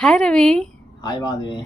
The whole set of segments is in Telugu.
Hi Ravi hi Madhavi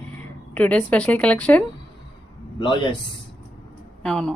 today special collection blouses అవును.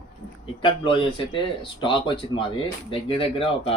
ఇక్కత్ బ్లౌజెస్ అయితే స్టాక్ వచ్చింది మాది. దగ్గర దగ్గర ఒక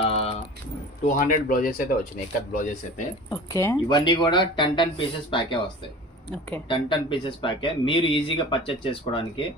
టూ హండ్రెడ్ బ్లౌజెస్ అయితే వచ్చినాయి. ఇక్కత్ బ్లౌజెస్ అయితే. ఓకే ఇవన్నీ కూడా టెన్ టెన్ పీసెస్ ప్యాకే వస్తాయి. ఓకే టెన్ టెన్ పీసెస్ ప్యాకే మీరు ఈజీగా పర్చేస్ చేసుకోవడానికి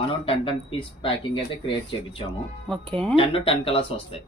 మనం టెన్ టెన్ పీస్ ప్యాకింగ్ అయితే క్రియేట్ చేయించాము ఓకే టెన్ టెన్ కలర్స్ వస్తాయి.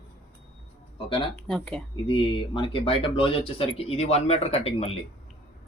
ఓకేనా ఓకే ఇది మనకి బయట బ్లౌజ్ వచ్చేసరికి ఇది వన్ మీటర్ కటింగ్ మళ్ళీ.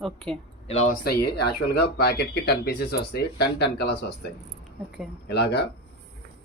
ఓకే. ఇలా వస్తాయి. యాక్చువల్గా ప్యాకెట్కి టెన్ పీసెస్ వస్తాయి. టెన్ టెన్ కలర్స్ వస్తాయి. ఓకే. ఇలాగా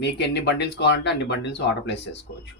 మీకు ఎన్ని బండిల్స్ కావాలంటే అన్ని బండిల్స్ ఆర్డర్ ప్లేస్ చేసుకోవచ్చు.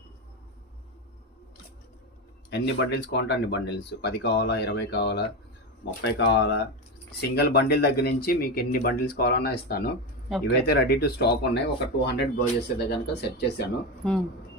ఎన్ని బండిల్స్ కావాలంటే అన్ని బండిల్స్ పది కావాలా ఇరవై కావాలా ముప్పై కావాలా? సింగిల్ బండిల్ దగ్గర నుంచి మీకు ఎన్ని బండిల్స్ కావాలన్నా ఇస్తాను. ఇవైతే రెడీ టు స్టాక్ ఉన్నాయి. ఒక టూ హండ్రెడ్ బ్లౌజెస్ అయితే కనుక సెట్ చేశాను.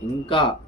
ఇంకా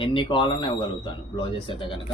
ఎన్ని కావాలన్నా ఇవ్వగలుగుతాను బ్లౌజెస్ అయితే కనుక.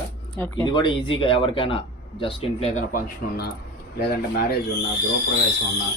ఇది కూడా ఈజీగా ఎవరికైనా జస్ట్ ఇంట్లో ఏదైనా ఫంక్షన్ ఉన్నా లేదంటే మ్యారేజ్ ఉన్నా గృహప్రవేశం ఉన్నా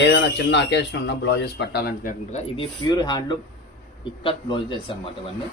ఏదైనా చిన్న అకేషన్ ఉన్నా బ్లౌజెస్ పెట్టాలంటే కనుక ఇది ప్యూర్ హ్యాండ్లూమ్ ఇక్కత్ బ్లౌజెస్ అనమాట ఇవన్నీ.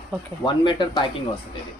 వన్ మీటర్ ప్యాకింగ్ వస్తుంది ఇది.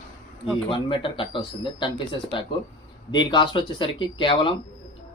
ఈ. వన్ మీటర్ కట్ వస్తుంది. టెన్ పీసెస్ ప్యాక్ దీని కాస్ట్ వచ్చేసరికి కేవలం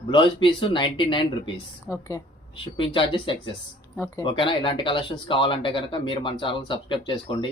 blouse piece ninety nine rupees okay. Shipping charges excess okay. ఓకేనా? ఇలాంటి కలెక్షన్స్ కావాలంటే కనుక మీరు మన ఛానల్ సబ్స్క్రైబ్ చేసుకోండి.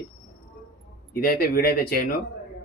ఇదైతే వీడియో అయితే చేయను.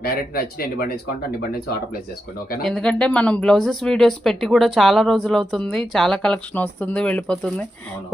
డైరెక్ట్ నచ్చిన ఎన్ని బండిల్స్ కొంటే అన్ని బండిల్స్ ఆర్డర్ ప్లేస్ చేసుకోండి ఓకేనా? ఎందుకంటే మనం బ్లౌజెస్ వీడియోస్ పెట్టి కూడా చాలా రోజులు అవుతుంది చాలా కలెక్షన్ వస్తుంది వెళ్ళిపోతుంది.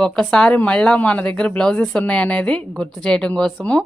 ఒక్కసారి మళ్ళా మన దగ్గర బ్లౌజెస్ ఉన్నాయి అనేది గుర్తు చేయడం కోసము.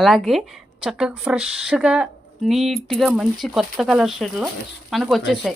అలాగే చక్కగా ఫ్రెష్గా నీట్గా మంచి కొత్త కలర్ షేడ్లో మనకు వచ్చేసాయి.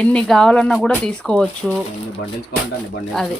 ఎన్ని కావాలన్నా కూడా తీసుకోవచ్చు. అది.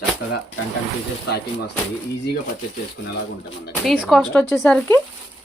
చక్కగా టెన్ టెన్ పీసెస్ ప్యాకింగ్ వస్తాయి. ఈజీగా పర్చేస్ చేసుకునేలాగా ఉంటాయి పీస్ కాస్ట్ వచ్చేసరికి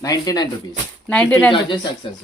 ninety nine rupees. 99 charges excess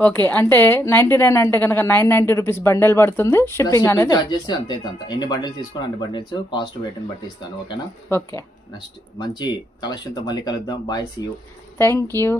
okay అంటే నైంటీ నైన్ అంటే కనుక నైన్ నైంటీ రూపీస్ బండల్ పడుతుంది షిప్పింగ్ అనేది చార్జెస్ అంతే అంత ఎన్ని బండిల్స్ తీసుకుని అన్ని బండిల్స్ కాస్ట్ వెయిట్ని బట్టి ఇస్తాను ఓకేనా? ఓకే. నెక్స్ట్ మంచి కలెక్షన్తో మళ్ళీ కలుద్దాం. Bye see you thank you